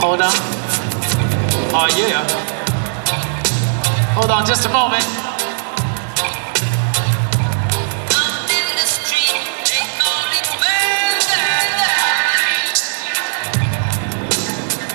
Hold on. Oh, yeah. Hold on just a moment.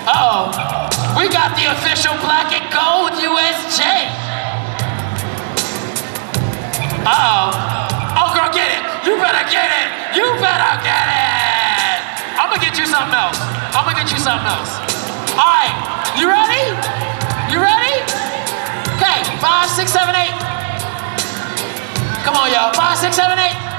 Uh oh we got the official black and gold USJ. Uh-oh. Oh, girl, get it. You better get it. You better get it. I'm gonna get you something else. I'm gonna get you something else. On, y'all. Five, six, seven, eight.